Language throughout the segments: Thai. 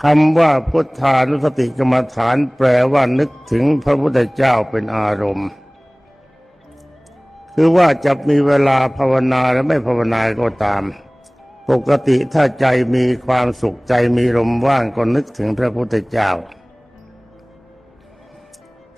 คำว่าพุทธานุสติกรรมฐานแปลว่านึกถึงพระพุทธเจ้าเป็นอารมณ์ คือว่าจะมีเวลาภาวนาและไม่ภาวนาก็ตาม ปกติถ้าใจมีความสุขใจมีลมว่างก็นึกถึงพระพุทธเจ้า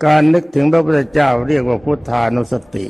การนึกถึงพระพุทธเจ้าเรียกว่าพุทธานุสติ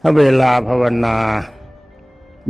ถ้าเวลาภาวนา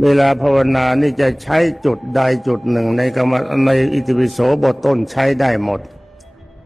เวลาภาวนานี่จะใช้จุดใดจุดหนึ่งในกรรมในอิติปิโสบทต้นใช้ได้หมด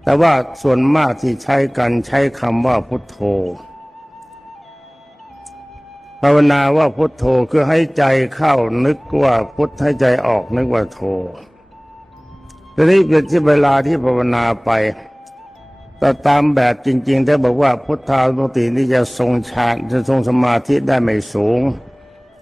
แต่ว่าส่วนมากที่ใช้กันใช้คำว่าพุทโธ ภาวนาว่าพุทโธคือให้ใจเข้านึกว่าพุทให้ใจออกนึกว่าโธทีนี้เป็นที่เวลาที่ภาวนาไปแต่ตามแบบจริงๆถ้าบอกว่าพุทธานุสตินี่จะทรงฌานจะทรงสมาธิได้ไม่สูง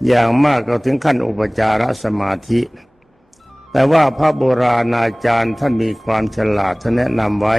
อย่างมากก็ถึงขั้นอุปจารสมาธิ แต่ว่าพระโบราณอาจารย์ท่านมีความฉลาดท่านแนะนำไว้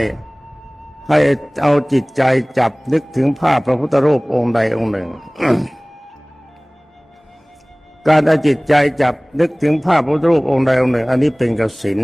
ให้เอาจิตใจจับนึกถึงภาพพระพุทธรูปองค์ใดองค์หนึ่ง การเอาจิตใจจับนึกถึงภาพพระพุทธรูปองค์ใดองค์หนึ่ง อันนี้เป็นกสิน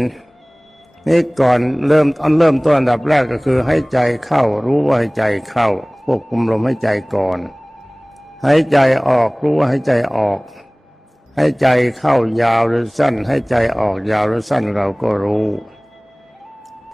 นี่ก่อนเริ่มอันเริ่มต้นอันดับแรกก็คือให้ใจเข้ารู้ว่าให้ใจเข้าควบคุมลมให้ใจก่อน ให้ใจออกรู้ว่าให้ใจออกให้ใจเข้ายาวหรือสั้นให้ใจออกยาวหรือสั้นเราก็รู้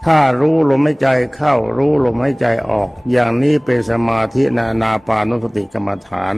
ถ้ารู้ลมให้ใจเข้ารู้ลมให้ใจออก อย่างนี้เป็นสมาธินานาปานุสติกรรมฐาน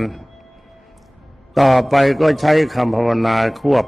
ต่อไปก็ใช้คำภาวนาควบ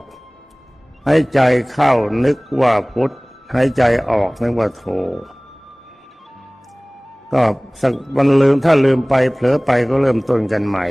ให้ใจเข้านึกว่าพุทธให้ใจออกนึกว่าโท ก็สักวันลืมถ้าลืมไปเผลอไปก็เริ่มต้นกันใหม่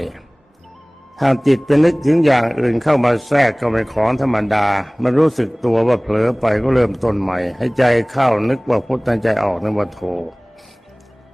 ทางจิตเป็นนึกถึงอย่างอื่นเข้ามาแทรกก็เป็นของธรรมดา มันรู้สึกตัวว่าเผลอไปก็เริ่มต้นใหม่ ให้ใจเข้านึกว่าพุทธใจออกนึกว่าโท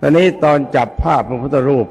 ตอนนี้ตอนจับภาพพระพุทธรูป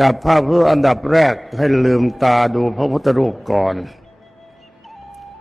จับภาพเพื่ออันดับแรกให้ลืมตาดูพระพุทธรูปก่อน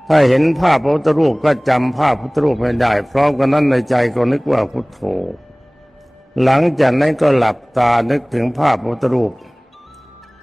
ถ้าเห็นภาพพระพุทธรูปก็จำภาพพุทธรูปให้ได้ พร้อมกันนั้นในใจก็นึกว่าพุทโธ หลังจากนั้นก็หลับตานึกถึงภาพพระพุทธรูป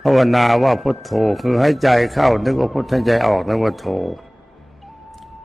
ภาวนาว่าพุทโธคือให้ใจเข้านึกว่าพุทธให้ใจออกนึกว่าโธ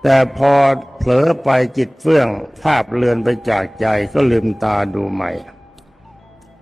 แต่พอเผลอไปจิตเฟื่องภาพเลือนไปจากใจก็ลืมตาดูใหม่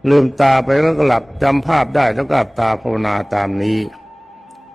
ลืมตาไปแล้วก็หลับจำภาพได้แล้วก็หลับตาภาวนาตามนี้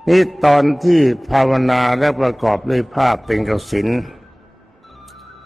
นี่ตอนที่ภาวนาและประกอบด้วยภาพเป็นกสิน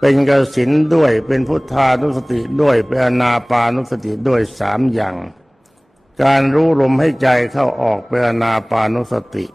เป็นกสินด้วยเป็นพุทธานุสติด้วยเป็นอนาปานุสติด้วยสามอย่าง การรู้ลมให้ใจเข้าออกเป็นอนาปานุสติ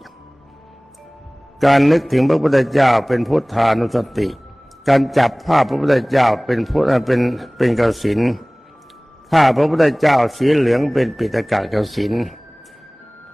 การนึกถึงพระพุทธเจ้าเป็นพุทธานุสติ การจับภาพพระพุทธเจ้าเป็นพุทธเป็นเป็นกสินถ้าพระพุทธเจ้าสีเหลืองเป็นปิตกะกสิน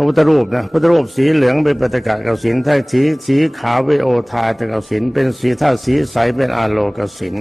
ระพุทธรูปนะพุทธรูปสีเหลืองเป็นปิตกะกสินถ้าสีสีขาวเป็นโอทาตกสินเป็นสีถ้าสีใสเป็นอาโลกสิน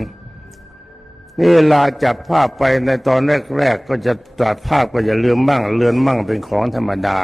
นี่เวลาจับภาพไปในตอนแรก ๆ ก็จะตัดภาพก็อย่าลืมบ้างเลือนบ้างเป็นของธรรมดา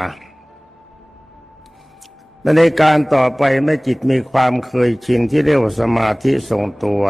และในการต่อไปเมื่อจิตมีความเคยชินที่เรียกว่าสมาธิทรงตัว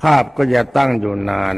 ภาพก็จะตั้งอยู่นาน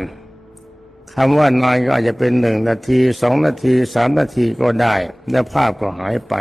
คำว่านานก็อาจจะเป็นหนึ่งนาทีสองนาทีสามนาทีก็ได้ และภาพก็หายไป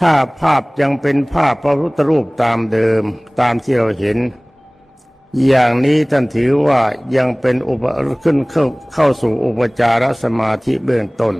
ถ้าภาพยังเป็นภาพพระพุทธรูปตามเดิมตามที่เราเห็น อย่างนี้ท่านถือว่ายังเป็นอุปขึ้นเข้าเข้าสู่อุปจารสมาธิเบื้องต้น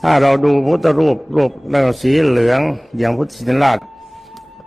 ถ้าเราดูพุทธรูปรูปนสีเหลืองอย่างพุทธชินราช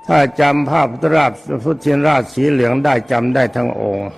ถ้าจำภาพพุทธราชพุทธชินราชสีเหลืองได้จำได้ทั้งองค์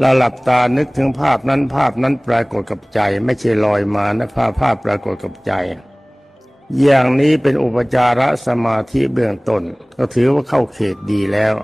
เราหลับตานึกถึงภาพนั้นภาพนั้นปรากฏกับใจ ไม่ใช่ลอยมานะภาพภาพปรากฏกับใจ อย่างนี้เป็นอุปจารสมาธิเบื้องต้น ก็ถือว่าเข้าเขตดีแล้ว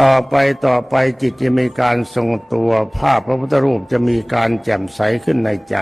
ต่อไปต่อไปจิตจะมีการทรงตัวภาพพระพุทธรูปจะมีการแจ่มใสขึ้นในใจ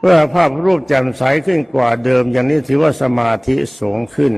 เมื่อภาพรูปแจ่มใสขึ้นกว่าเดิม อย่างนี้ถือว่าสมาธิสูงขึ้น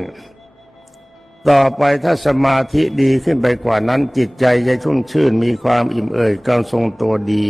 ต่อไปถ้าสมาธิดีขึ้นไปกว่านั้น จิตใจจะชุ่มชื่นมีความอิ่มเอิบการทรงตัวดี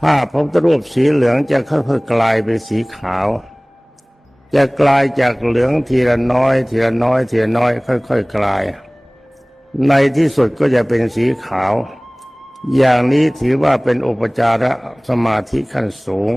ภาพพระพุทธรูปสีเหลืองจะค่อยๆกลายเป็นสีขาว จะกลายจากเหลืองทีละน้อย ทีละน้อย ทีละน้อย ค่อย ๆ กลาย ในที่สุดก็จะเป็นสีขาว อย่างนี้ถือว่าเป็นอุปจาระสมาธิขั้นสูง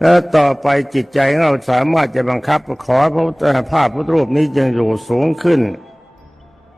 แล้วต่อไปจิตใจของเราสามารถจะบังคับขอพระภาพพุทธรูปนี้ยังอยู่สูงขึ้น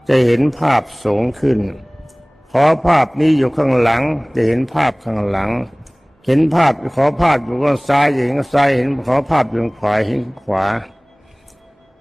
จะเห็นภาพสูงขึ้น ขอภาพนี้อยู่ข้างหลัง จะเห็นภาพข้างหลัง เห็นภาพขอภาพอยู่ข้างซ้ายเห็นซ้ายเห็นขอภาพอยู่ขวาเห็นข้างขวา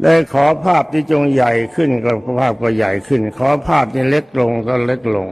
ได้ขอภาพที่จงใหญ่ขึ้นก็ภาพก็ใหญ่ขึ้น ขอภาพที่เล็กลงก็เล็กลง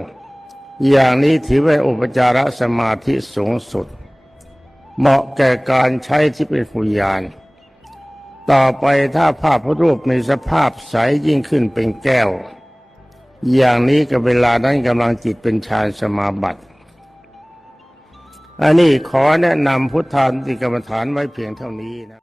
อย่างนี้ถือว่าอุปจารสมาธิสูงสุด เหมาะแก่การใช้ที่เป็นขุยาน ต่อไปถ้าภาพพระรูปมีสภาพใสยิ่งขึ้นเป็นแก้ว อย่างนี้กับเวลานั้นกำลังจิตเป็นฌานสมาบัติอันนี้ขอแนะนำพุทธานุติกรรมฐานไว้เพียงเท่านี้นะ